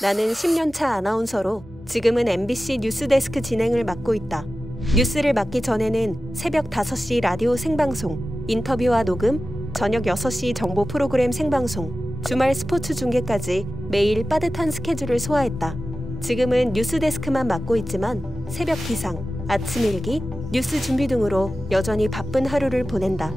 나는 10년차 아나운서로 지금은 MBC 뉴스데스크 진행을 맡고 있다. 뉴스를 맡기 전에는 새벽 5시 라디오 생방송, 인터뷰와 녹음, 저녁 6시 정보 프로그램 생방송, 주말 스포츠 중계까지 매일 빠듯한 스케줄을 소화했다. 지금은 뉴스데스크만 맡고 있지만 새벽 기상, 아침 일기, 뉴스 준비 등으로 여전히 바쁜 하루를 보낸다.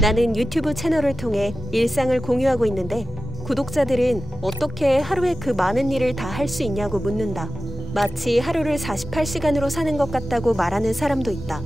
나는 유튜브 채널을 통해 일상을 공유하고 있는데 구독자들은 어떻게 하루에 그 많은 일을 다 할 수 있냐고 묻는다. 마치 하루를 48시간으로 사는 것 같다고 말하는 사람도 있다.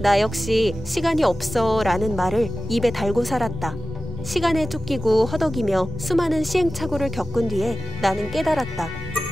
나 역시 시간이 없어 라는 말을 입에 달고 살았다. 시간에 쫓기고 허덕이며 수많은 시행착오를 겪은 뒤에 나는 깨달았다.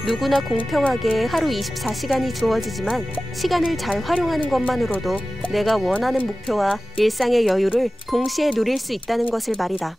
누구나 공평하게 하루 24시간이 주어지지만 시간을 잘 활용하는 것만으로도 내가 원하는 목표와 일상의 여유를 동시에 누릴 수 있다는 것을 말이다.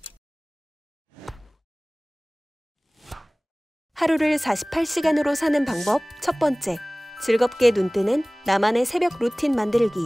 하루를 48시간으로 사는 방법 첫 번째. 즐겁게 눈뜨는 나만의 새벽 루틴 만들기.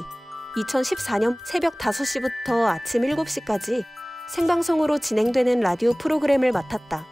2014년 새벽 5시부터 아침 7시까지 생방송으로 진행되는 라디오 프로그램을 맡았다.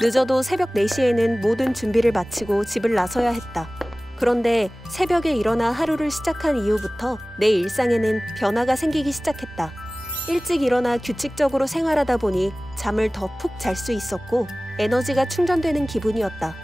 늦어도 새벽 4시에는 모든 준비를 마치고 집을 나서야 했다. 그런데 새벽에 일어나 하루를 시작한 이후부터 내 일상에는 변화가 생기기 시작했다. 일찍 일어나 규칙적으로 생활하다 보니 잠을 더 푹 잘 수 있었고 에너지가 충전되는 기분이었다.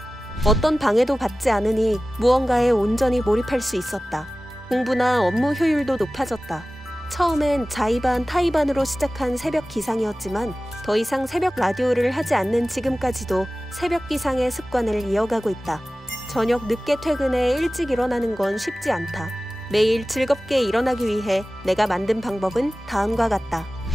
어떤 방해도 받지 않으니 무언가에 온전히 몰입할 수 있었다. 공부나 업무 효율도 높아졌다. 처음엔 자의반 타의반으로 시작한 새벽 기상이었지만 더 이상 새벽 라디오를 하지 않는 지금까지도 새벽 기상의 습관을 이어가고 있다. 저녁 늦게 퇴근해 일찍 일어나는 건 쉽지 않다. 매일 즐겁게 일어나기 위해 내가 만든 방법은 다음과 같다.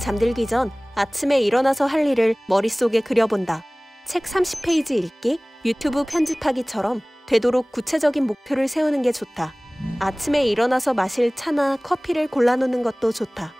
잠들기 전 아침에 일어나서 할 일을 머릿속에 그려본다. 책 30페이지 읽기, 유튜브 편집하기처럼 되도록 구체적인 목표를 세우는 게 좋다. 아침에 일어나서 마실 차나 커피를 골라놓는 것도 좋다.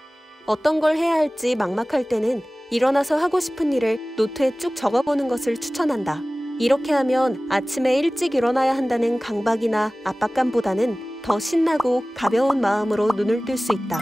어떤 걸 해야 할지 막막할 때는 일어나서 하고 싶은 일을 노트에 쭉 적어보는 것을 추천한다. 이렇게 하면 아침에 일찍 일어나야 한다는 강박이나 압박감보다는 더 신나고 가벼운 마음으로 눈을 뜰 수 있다.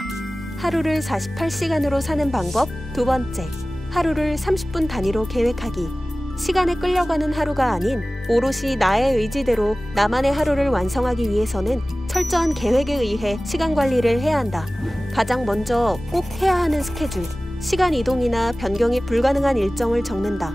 하루를 48시간으로 사는 방법 두 번째. 하루를 30분 단위로 계획하기. 시간에 끌려가는 하루가 아닌 오롯이 나의 의지대로 나만의 하루를 완성하기 위해서는 철저한 계획에 의해 시간 관리를 해야 한다. 가장 먼저 꼭 해야 하는 스케줄, 시간 이동이나 변경이 불가능한 일정을 적는다.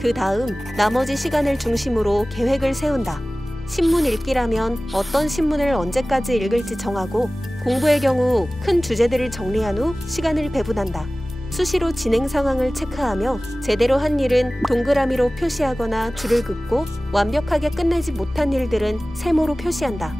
그 다음 나머지 시간을 중심으로 계획을 세운다. 신문 읽기라면 어떤 신문을 언제까지 읽을지 정하고 공부의 경우 큰 주제들을 정리한 후 시간을 배분한다. 수시로 진행 상황을 체크하며 제대로 한 일은 동그라미로 표시하거나 줄을 긋고 완벽하게 끝내지 못한 일들은 세모로 표시한다.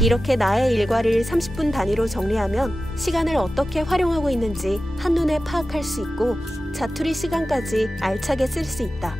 이렇게 나의 일과를 30분 단위로 정리하면 시간을 어떻게 활용하고 있는지 한눈에 파악할 수 있고 자투리 시간까지 알차게 쓸 수 있다.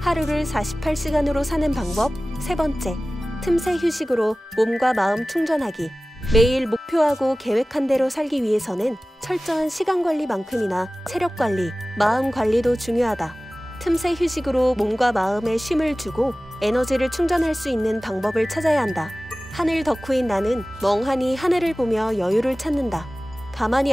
하루를 48시간으로 사는 방법 세 번째. 틈새 휴식으로 몸과 마음 충전하기. 매일 목표하고 계획한 대로 살기 위해서는 철저한 시간 관리만큼이나 체력 관리, 마음 관리도 중요하다. 틈새 휴식으로 몸과 마음에 쉼을 주고 에너지를 충전할 수 있는 방법을 찾아야 한다. 하늘 덕후인 나는 멍하니 하늘을 보며 여유를 찾는다. 가만히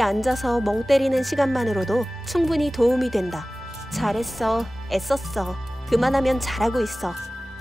앉아서 멍 때리는 시간만으로도 충분히 도움이 된다. 잘했어. 애썼어. 그만하면 잘하고 있어.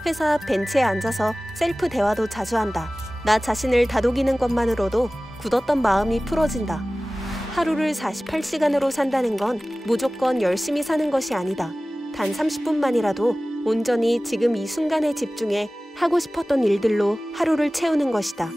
회사 앞 벤치에 앉아서 셀프 대화도 자주 한다. 나 자신을 다독이는 것만으로도 굳었던 마음이 풀어진다. 하루를 48시간으로 산다는 건 무조건 열심히 사는 것이 아니다. 단 30분만이라도 온전히 지금 이 순간에 집중해 하고 싶었던 일들로 하루를 채우는 것이다.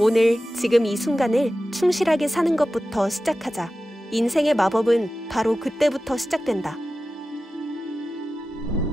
오늘 지금 이 순간을 충실하게 사는 것부터 시작하자. 인생의 마법은 바로 그때부터 시작된다.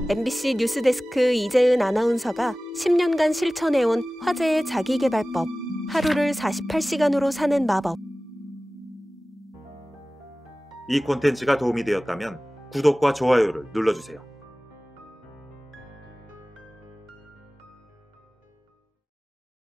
MBC 뉴스데스크 이재은 아나운서가 10년간 실천해온 화제의 자기개발법. 하루를 48시간으로 사는 마법. 이 콘텐츠가 도움이 되었다면 구독과 좋아요를 눌러주세요.